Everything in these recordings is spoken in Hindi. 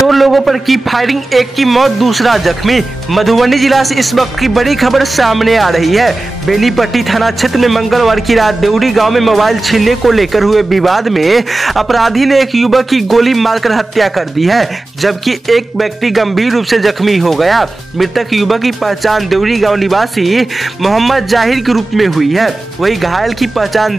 दो लोगों पर की फायरिंग एक की मौत दूसरा जख्मी। मधुबनी जिला से इस वक्त की बड़ी खबर सामने आ रही है। बेनीपट्टी थाना क्षेत्र में मंगलवार की रात देवड़ी गाँव में मोबाइल छीनने को लेकर हुए विवाद में अपराधी ने एक युवक की गोली मारकर हत्या कर दी है, जबकि एक व्यक्ति गंभीर रूप से जख्मी हो गया। मृतक युवक की पहचान देवड़ी गाँव निवासी मोहम्मद ज़ाहिर के रूप में हुई है। वही घायल की पहचान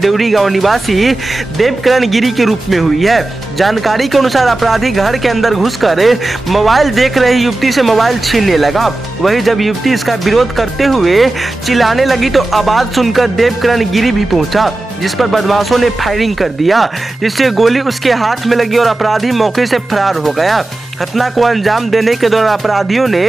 देवड़ी गाँव निवासी देवकरण गिरी के रूप में हुई है। जानकारी के अनुसार अपराधी घर के अंदर घुसकर मोबाइल देख रही युवती से मोबाइल छीनने लगा। वही जब युवती इसका विरोध करते हुए चिल्लाने लगी तो आवाज़ सुनकर देवकरण गिरी भी पहुँचा, जिस पर बदमाशों ने फायरिंग कर दिया, जिससे गोली उसके हाथ में लगी और अपराधी मौके से फरार हो गया। घटना को अंजाम देने के दौरान अपराधियों ने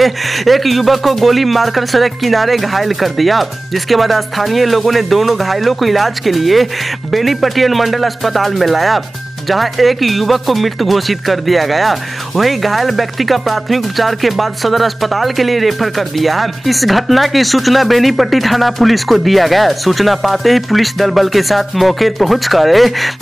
एक युवक को गोली मारकर सड़क किनारे घायल कर दिया, जिसके बाद स्थानीय लोगों ने दोनों घायलों को इलाज के लिए बेनीपट्टी अनुमंडल अस्पताल में लाया। जहाँ एक युवक को मृत घोषित कर दिया गया। वहीं घायल व्यक्ति का प्राथमिक उपचार के बाद सदर अस्पताल के लिए रेफर कर दिया है। इस घटना की सूचना बेनीपट्टी थाना पुलिस को दिया गया। सूचना पाते ही पुलिस दल बल के साथ मौके पहुंचकर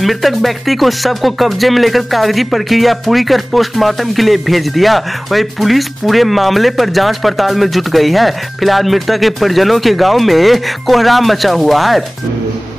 मृतक व्यक्ति को शव को कब्जे में लेकर कागज़ी प्रक्रिया पूरी कर पोस्टमार्टम के लिए भेज दिया। वही पुलिस पूरे मामले पर जाँच पड़ताल में जुट गई है। फ़िलहाल मृतक के परिजनों के गाँव में कोहराम मचा हुआ है।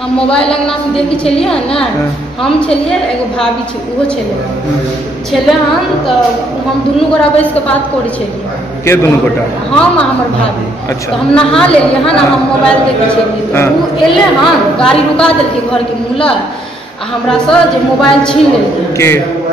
हम मोबाइल अंगना में देखी छलिए ने? हम छलिए एगो भाभी छे ओहो छले छले हम तो हम दुनू गोरा बैस के बात करे छलिए के दुनू गोटा? हम आ हमर भाभी। अच्छा। तो हम नहा लेलिए हन हम मोबाइल देखे छलिए तो हाँ। उ एलै हन गाड़ी रुका देलकै घर के मुँह लग आ हमरा से जे मोबाइल छीन लेलकै। के?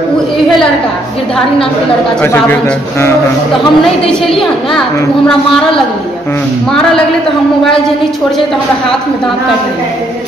उ इहे लड़का गिरधारी नाम के लड़का छै अच्छा, बावन हाँ, हाँ। तऽ हम नहीं दै छलिए हन ने तऽ उ हमरा मारऽ लगलिए हाँ। मारऽ लगलै तऽ हम मोबाइल जे नहीं छोड़ै छै तऽ हमरा हाथ में दांत काटि काटि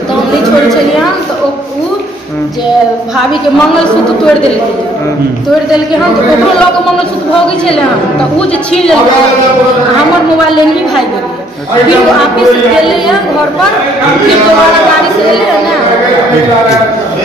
तऽ हम नहीं छोड़ै छलिए हन तऽ ओ उ जे भाभी के मंगलसूत्र तोड़ि देलकै। तोड़ि देलकै हन तऽ ओकरो लऽ कऽ मंगलसूत्र भोगै छलै हन। तऽ उ जे छीन लेलकै हमर मोबाइल लेनही भागि गेलै। फिर वो वापिस गेलै हन घर पर फिर दोबारा गाड़ी से हन ने।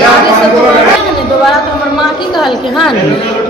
गाड़ी से दोबारा ने दोबारा तऽ हमर माँ की कहलकै हन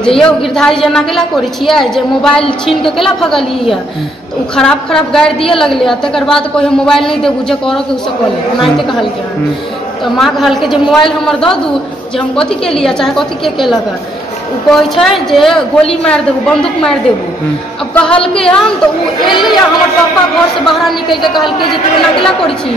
जे यौ गिरधारी जेना केला करै छियै जे मोबाइल छीन के केला भगलियै तऽ उ खराब खराब गाड़ि दिए लगलै तकर बाद कोई मोबाइल नहीं देबू जे करऽ के उ से कऽ ले ओनाहिते कहलकै हन तऽ माँ कहलकै जे मोबाइल हमर दऽ दू जे हम कथी केलियै चाहे कथी के केलक उ कहै छै जे गोली मारि देबू बंदूक मारि देबू। अब कहलकै हन तऽ उ एलै आ हमर पप्पा घर से बाहर निकलि के कहलकै जे तू एना केला करै छी।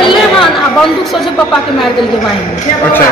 एलै हन आ बंदूक सोझे पप्पा के मारि देलकै बाही में अच्छा।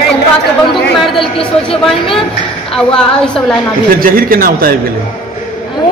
पप्पा के बंदूक मारि देलकै सोझे बाही में आ सब लाइन आबि जहीर के नाम बताए गेले। वो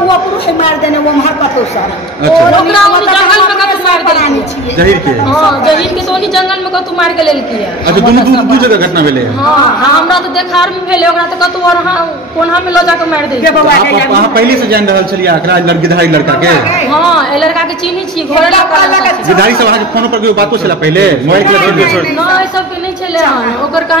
वो से मार देने वो हमार पतो सर अच्छा। ओकरा जंगल में कतौ मारि देलकै जहीर के? हाँ जहीर के तो ओनी जंगल में कतौ मारि के लेलकै अच्छा दोनों दू दू जगह घटना भेले? है हाँ हाँ, हमरा तो देखार में भेलै ओकरा तो कतौ और हाँ कोन्हा में लो जाके मारि देलकै आप वहाँ पहले से जान। रहल छलिए एकरा गिरधारी लड़का के? हाँ ए लड़का के चिन्है छियै घरे लड़का गिरधारी सब अहाँ के फ़ोन पर कोई बातो छला पहले? मोबाइल के लड़के नहीं सबके नहीं छलै हन। ओकर का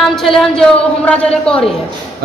नाम छलै हन जे हमरा जरे करे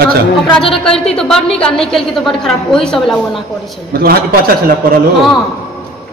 अच्छा। ओकरा जरे करती तो बड़ नीक आ नहीं केलकै तो बड़ खराब। ओही सब ला ओना करे छलै। मतलब वहाँ के पाछा छला पड़ल हो हाँ।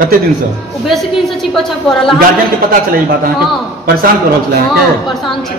कते दिन से? ओ बेसी दिन से चिपचा पड़ल हाँ। गार्जियन के पता चले ई बात अहाँ हाँ। के परेशान कर रहल हाँ के परेशान छी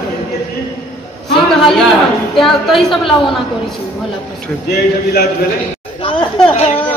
से कहली हम त्या तही सब ला ओना करै छी भला पर जे इलाज भेले।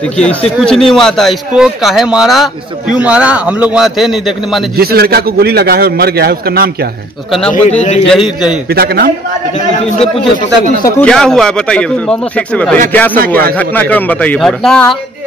देखिए इससे कुछ नहीं हुआ था। इसको काहे मारा क्यों मारा हम लोग वहाँ थे नहीं देखने माने जिस लड़का को गोली लगा है और मर गया है उसका नाम क्या है? उसका नाम बोलते हैं जहीर जहीर। पिता का नाम? नाम क्या हुआ बताइए ठीक से बताइए क्या सब हुआ? घटनाक्रम बताइए घटना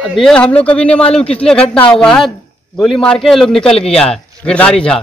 अब ये हम लोग को भी नहीं मालूम किस लिए घटना हुआ है। गोली मार के लोग निकल गया है गिरधारी झा।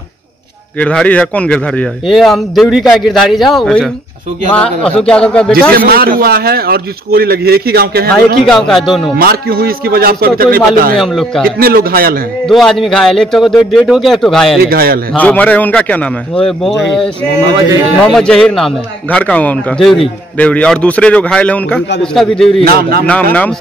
गिरधारी है? कौन गिरधारी है? ये हम देवरी का है गिरधारी झा वही अशोक यादव का बेटा। जिसे मार हुआ है और जिसको गोली लगी है एक ही गाँव के हैं हाँ एक ही दोनों? गाँव का है दोनों। मार क्यों हुई? इसकी वजह आपको अभी तक नहीं मालूम पता है। हम लोग का। कितने लोग घायल हैं? दो आदमी घायल एक तो डेड हो गया एक तो घायल एक घायल है। हाँ। जो मरे हैं उनका क्या नाम है? मोहम्मद जहीर। नाम है। घर का हुआ उनका? देवरी। देवरी। और दूसरे जो घायल है उनका? उसका भी देवरी। नाम नाम नाम नाम?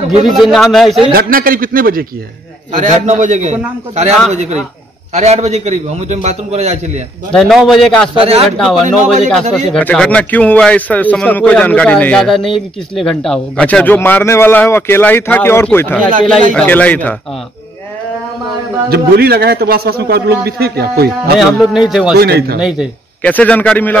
गिरी जी नाम है घटना करीब कितने बजे की है? साढ़े आठ नौ बजे के साढ़े आठ बजे करीब। साढ़े आठ बजे करीब हम तो बाथरूम करे जाए चलिए नहीं, नौ बजे के आसपास आठ घटना हुआ नौ बजे के आसपास घटना अच्छा। क्यों हुआ इस संबंध में कोई जानकारी नहीं ज़्यादा नहीं कि किस लिए घंटा हो अच्छा जो मारने वाला है वो अकेला ही था हाँ, कि और कोई था? अकेला ही था। ही जब गोली लगा है तो आसपास में कोई लोग भी थे क्या? कोई? नहीं हम लोग नहीं थे कोई नहीं था। नहीं थे। कैसे जानकारी मिला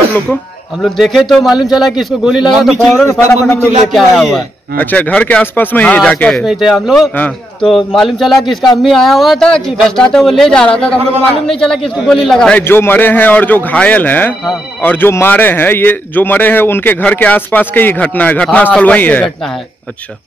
आप लोग को? हम लोग देखे तो मालूम चला कि इसको गोली लगा तो फ़ौरन फटाफट हम लोग लेके आया हुआ है। अच्छा घर के आसपास में ही हाँ, है आसपास जाके में ही थे हम लोग। हाँ। तो मालूम चला कि इसका अम्मी आया हुआ था कि घसटाते वो ले जा रहा था तो हम लोग को मालूम नहीं चला कि इसको गोली लगा। नहीं जो मरे हैं और जो घायल हैं हाँ। और जो मारे हैं ये जो मरे हैं उनके घर के आसपास के ही घटना है घटना हाँ, स्थल वही है। घटना है। अच्छा।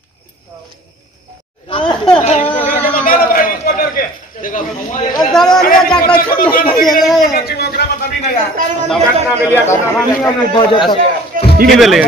की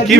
की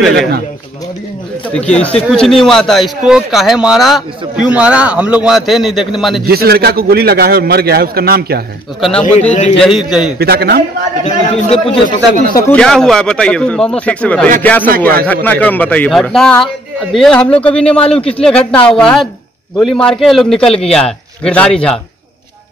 देखिए इससे कुछ नहीं हुआ था। इसको काहे मारा क्यों मारा? हम लोग वहाँ थे नहीं देखने माने जिस लड़का को गोली लगा है और मर गया है उसका नाम क्या है? उसका नाम बोलते जहीर जहीर। पिता का नाम? इनके पूछे पिता का नाम क्या हुआ है। बताइए ठीक से बताइए क्या सब हुआ? है, घटना बताइए क्रम बताइए घटना अब ये हम लोग को भी नहीं मालूम किस लिए घटना हुआ है। गोली मार के लोग निकल गया है गिरधारी झा।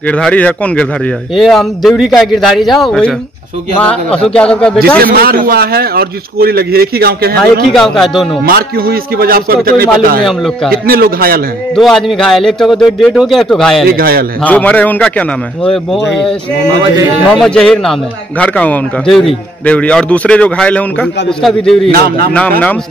गिरधारी है कौन गिरधारी है? ये हम देवड़ी का गिरधारी झा वही अशोक यादव का अशोक यादव का बेटा। जिसे मार हुआ है और जिसको गोली लगी है एक ही गाँव के हैं हाँ एक ही गाँव का है दोनों। मार क्यों हुई इसकी वजह आपको अभी तक नहीं मालूम पता है हम लोग का। कितने लोग घायल हैं? दो आदमी घायल एक तो दो डेड हो गया एक तो घायल एक घायल है। हाँ। जो मरे हैं उनका क्या नाम है? मोहम्मद जहीर। नाम है। घर का हुआ उनका? देवरी। देवरी। और दूसरे जो घायल है उनका? उसका भी देवरी नाम नाम नाम नाम?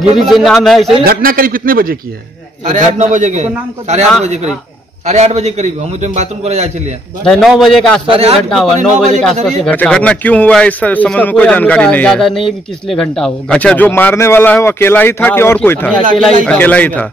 गिरी जी नाम है घटना करीब कितने बजे की है? साढ़े आठ नौ बजे के साढ़े आठ बजे करीब। साढ़े आठ बजे करीब। हम तो बाथरूम करे जा चलिए नहीं, नौ बजे के आसपास घटना हुआ नौ बजे के आसपास घटना अच्छा घटना क्यों हुआ? इस संबंध में कोई जानकारी नहीं ज़्यादा नहीं कि किस लिए घंटा हो अच्छा जो मारने वाला है वो अकेला ही था कि हाँ, और कोई था? अकेला ही था। अकेला ही था।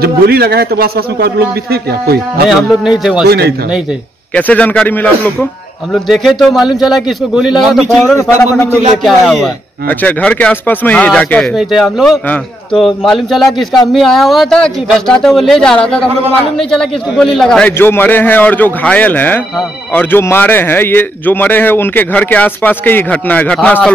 जब गोली लगा है तो आसपास में कोई लोग भी थे क्या? कोई? नहीं हम लोग नहीं थे कोई नहीं था। नहीं थे। कैसे जानकारी मिला आप लोग को? हम लोग देखे तो मालूम चला कि इसको गोली लगा तो फ़ौरन फटाफट हम लोग लेके आया हुआ है। है। अच्छा घर के आसपास में ही जाके? आसपास में जाके ही थे हम लोग। हाँ। तो मालूम चला कि इसका अम्मी आया हुआ था कि घसटाते वो ले जा रहा था तो हम लोग को मालूम नहीं चला कि इसको गोली लगा। नहीं जो मरे हैं और जो घायल हैं हाँ। और जो मारे हैं ये जो मरे हैं उनके घर के आसपास के ही घटना है घटना हाँ, स्थल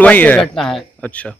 वही है। घटना है। अच्छा।